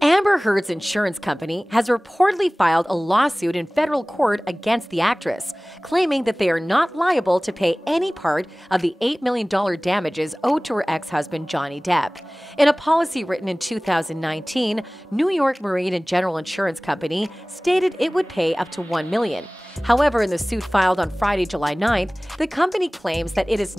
e Amber Heard's insurance company has reportedly filed a lawsuit in federal court against the actress, claiming that they are not liable to pay any part of the $8 million damages owed to her ex husband Johnny Depp. In a policy written in 2019, New York Marine and General Insurance Company stated it would pay up to 1 million. However, in the suit filed on Friday, July 9th, the company claims that it is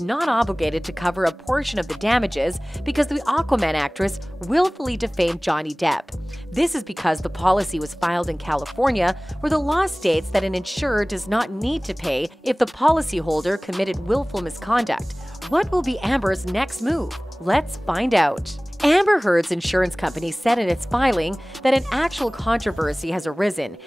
not obligated to cover a portion of the damages because the Aquaman actress willfully defamed Johnny Depp. This is because the policy was filed in California, where the law states that an insurer does not need to pay if the policyholder committed willful misconduct. What will be Amber's next move? Let's find out. Amber Heard's insurance company said in its filing that an actual controversy has arisen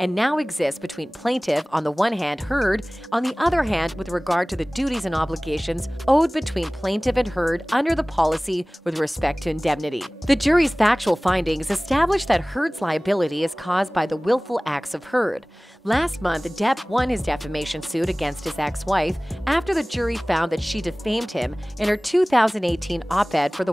and now exists between plaintiff on the one hand Heard, on the other hand with regard to the duties and obligations owed between plaintiff and Heard under the policy with respect to indemnity. The jury's factual findings established that Heard's liability is caused by the willful acts of Heard. Last month, Depp won his defamation suit against his ex-wife after the jury found that she defamed him in her 2018 op-ed for the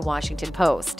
Washington Post.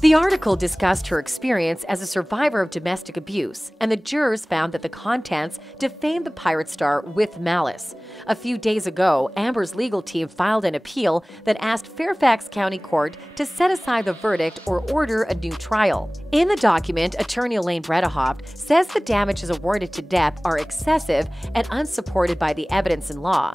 The article discussed her experience as a survivor of domestic abuse, and the jurors found that the contents defamed the pirate star with malice. A few days ago, Amber's legal team filed an appeal that asked Fairfax County Court to set aside the verdict or order a new trial. In the document, attorney Elaine Bredehoft says the damages awarded to Depp are excessive and unsupported by the evidence in law.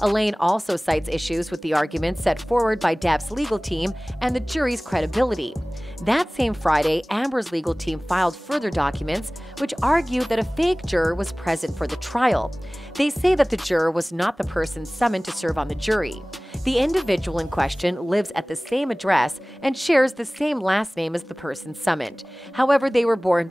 Elaine also cites issues with the arguments set forward by Depp's legal team and the jury's credibility. That same Friday, Amber's legal team filed further documents which argued that a fake juror was present for the trial. They say that the juror was not the person summoned to serve on the jury. The individual in question lives at the same address and shares the same last name as the person summoned. However, they were born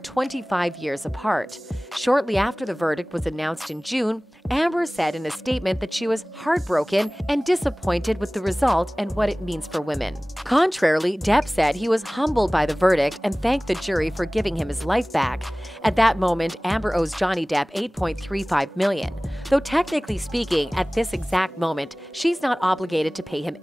25 years apart. Shortly after the verdict was announced in June, Amber said in a statement that she was heartbroken and disappointed with the result and what it means for women. Contrarily, Depp said he was humbled by the verdict and thanked the jury for giving him his life back. At that moment, Amber owes Johnny Depp 8.35 million. Though technically speaking, at this exact moment, she's not obligated to pay him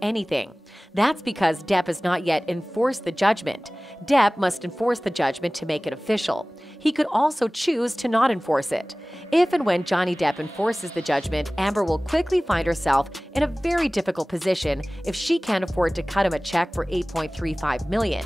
anything. That's because Depp has not yet enforced the judgment. Depp must enforce the judgment to make it official. He could also choose to not enforce it. If and when Johnny Depp enforces the judgment, Amber will quickly find herself in a very difficult position if she can't afford to cut him a check for 8.35 million.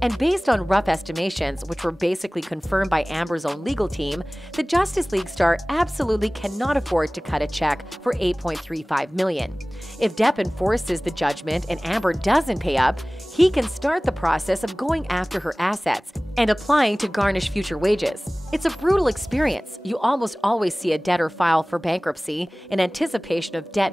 And based on rough estimations, which were basically confirmed by Amber's own legal team, the Justice League star absolutely cannot afford to cut a check for 8.35 million. If Depp enforces the judgment and Amber doesn't pay up, he can start the process of going after her assets and applying to garnish future wages. It's a brutal experience. You almost always see a debtor file for bankruptcy in anticipation of debt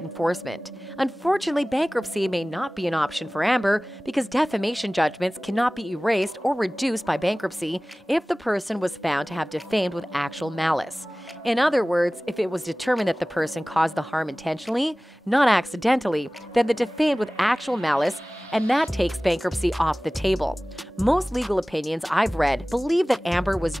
enforcement. Unfortunately, bankruptcy may not be an option for Amber because defamation judgments cannot be erased or reduced by bankruptcy if the person was found to have defamed with actual malice. In other words, if it was determined that the person caused the harm intentionally, not accidentally, then the defamed with actual malice, and that takes bankruptcy off the table. Most legal opinions I've read believe that Amber was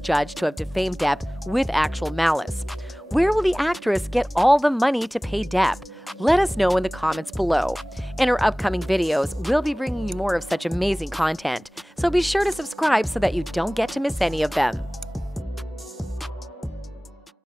judged to have defamed Depp with actual malice. Where will the actress get all the money to pay Depp? Let us know in the comments below. In our upcoming videos, we'll be bringing you more of such amazing content, so be sure to subscribe so that you don't get to miss any of them.